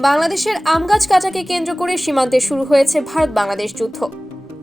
বাংলাদেশের আমগাছ কাটাকে কেন্দ্র করে সীমান্তে শুরু হয়েছে ভারত বাংলাদেশ যুদ্ধ।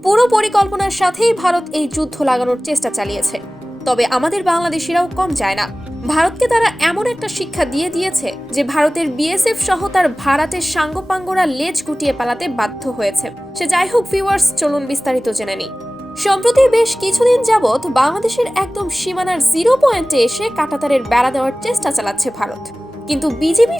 পুরো পরিকল্পনার সাথেই ভারত এই যুদ্ধ লাগানোর চেষ্টা চালিয়েছে। তবে আমাদের বাংলাদেশিরাও কম যায় না। ভারতকে তারা এমন একটা শিক্ষা দিয়ে দিয়েছে যে ভারতের বিএসএফ সহ তার ভাড়াটের সাঙ্গপাঙ্গরা লেজ গুটিয়ে পালাতে বাধ্য হয়েছে। সে যাই হোক ভিউয়ার্স, চলুন বিস্তারিত জেনে নিই। সম্প্রতি বেশ কিছুদিন যাবৎ বাংলাদেশের একদম সীমানার জিরো পয়েন্টে এসে কাটাতারের বেড়া দেওয়ার চেষ্টা চালাচ্ছে ভারত। কিন্তু বিজেপি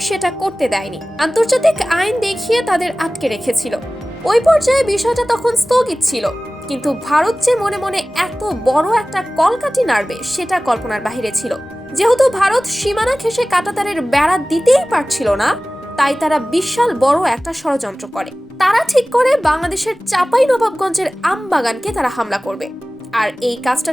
সেটা করতে দেয়নি। আন্তর্জাতিক আইন দেখিয়ে তাদের আটকে রেখেছিল। ওই পর্যায়ে বিষয়টা তখন স্থগিত ছিল। কিন্তু ভারত যে মনে মনে এত বড় একটা কলকাঠি নাড়বে, সেটা কল্পনার বাইরে ছিল। যেহেতু ভারত সীমানা ঘেঁষে কাটাতারের বেড়া দিতেই পারছিল না, তাই তারা বিশাল বড় একটা ষড়যন্ত্র করে। তারা ঠিক করে বাংলাদেশের চাপাই নবাবগঞ্জের আম বাগানকে তারা হামলা করবে। আর এই কাজটা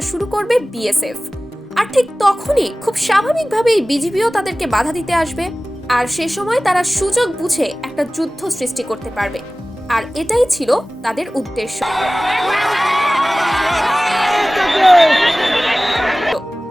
শুরু করবে বিএসএফ। আর ঠিক তখনই খুব স্বাভাবিকভাবেই বিজিবিও তাদেরকে বাধা দিতে আসবে। আর সে সময় তারা সুযোগ বুঝে একটা যুদ্ধ সৃষ্টি করতে পারবে। আর এটাই ছিল তাদের উদ্দেশ্য।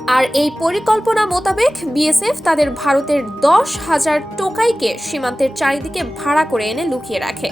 আর এই পরিকল্পনা মোতাবেক বিএসএফ তাদের ভারতের দশ হাজার টোকাইকে সীমান্তের চারিদিকে ভাড়া করে এনে লুকিয়ে রাখে।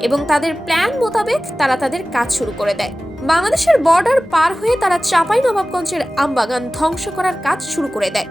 এবং তাদের প্ল্যান মোতাবেক তারা তাদের কাজ শুরু করে দেয়। বাংলাদেশের বর্ডার পার হয়ে তারা চাপাই নবাবগঞ্জের আমবাগান ধ্বংস করার কাজ শুরু করে দেয়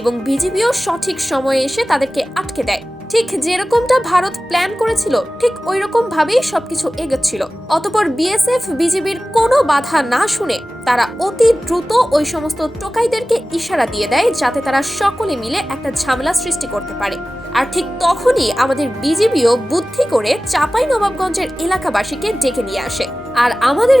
এবং বিজিবিও সঠিক সময়ে এসে তাদেরকে আটকে দেয়। ঠিক যেরকমটা ভারত প্ল্যান করেছিল, ঠিক ওই রকম ভাবেই সবকিছু এগোচ্ছিল। অতপর বিএসএফ, বিজিবির কোনো বাধা না শুনে তারা অতি দ্রুত ওই সমস্ত টোকাইদেরকে ইশারা দিয়ে দেয় যাতে তারা সকলে মিলে একটা ঝামেলা সৃষ্টি করতে পারে। আর ঠিক তখনই আমাদের বিজিবিও বুদ্ধি করে চাপাই নবাবগঞ্জের এলাকাবাসীকে ডেকে নিয়ে আসে। আর আমাদের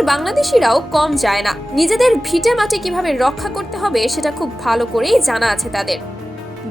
বাংলাদেশিরাও কম যায় না। নিজেদের ভিটে মাটি কীভাবে রক্ষা করতে হবে সেটা খুব ভালো করেই জানা আছে তাদের।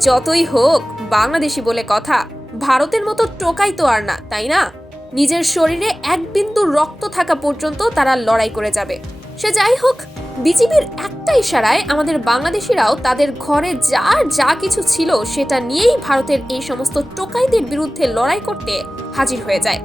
যতই হোক, বাংলাদেশি বলে কথা, ভারতের মতো টোকাই তো আর না, তাই না? নিজের শরীরে এক বিন্দু রক্ত থাকা পর্যন্ত তারা লড়াই করে যাবে। সে যাই হোক, বিজিবির একটা ইশারায় আমাদের বাংলাদেশিরাও তাদের ঘরে যা যা কিছু ছিল সেটা নিয়েই ভারতের এই সমস্ত টোকাইদের বিরুদ্ধে লড়াই করতে হাজির হয়ে যায়।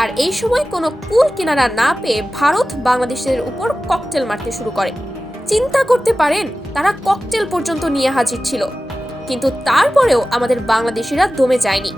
আর এই সময় কোনো কুল কিনারা না পেয়ে ভারত বাংলাদেশের উপর ককটেল মারতে শুরু করে। চিন্তা করতে পারেন, তারা ককটেল পর্যন্ত নিয়ে হাজির ছিল। কিন্তু তারপরেও আমাদের বাংলাদেশিরা দমে যায়নি।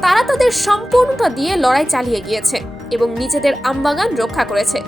তারা তাদের সম্পূর্ণটা দিয়ে লড়াই চালিয়ে গিয়েছে এবং নিজেদের আমবাগান রক্ষা করেছে।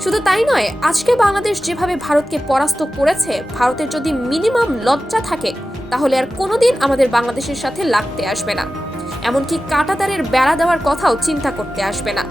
শুধু তাই নয়, আজকে বাংলাদেশ যেভাবে ভারতকে পরাস্ত করেছে, ভারতের যদি মিনিমাম লজ্জা থাকে, তাহলে আর কোনোদিন আমাদের বাংলাদেশের সাথে লাগতে আসবে না। এমনকি কাটাতারের বেড়া দেওয়ার কথাও চিন্তা করতে আসবে না।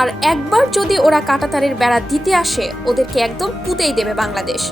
আর একবার যদি ওরা কাটাতারের বেড়া দিতে আসে, ওদেরকে একদম পুঁতেই দেবে বাংলাদেশ।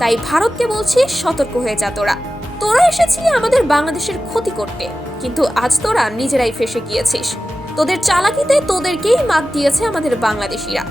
তাই ভারতকে বলছি সতর্ক হয়ে যা তোরা। তোরা এসেছিলি আমাদের বাংলাদেশের ক্ষতি করতে, কিন্তু আজ তোরা নিজেরাই ফেসে গিয়েছিস। তোদের চালাকিতে তোদেরকেই মাত দিয়েছে আমাদের বাংলাদেশিরা।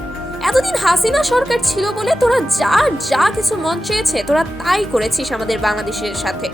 এতদিন হাসিনা সরকার ছিল বলে তোরা যা যা কিছু মন চেয়েছে, তোরা তাই করেছিস আমাদের বাংলাদেশের সাথে।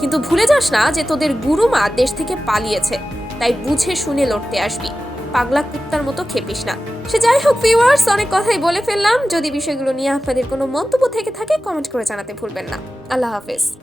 কিন্তু ভুলে যাস না যে তোদের গুরুমা দেশ থেকে পালিয়েছে। তাই বুঝে শুনে লড়তে আসবি। পাগলা কুত্তার মতো খেপিস না। সে যাই হোক ভিউয়ার্স অনেক কথাই বলে ফেললাম। যদি বিষয়গুলো নিয়ে আপনাদের কোনো মন্তব্য থেকে থাকে কমেন্ট করে জানাতে ভুলবেন না। আল্লাহ হাফেজ।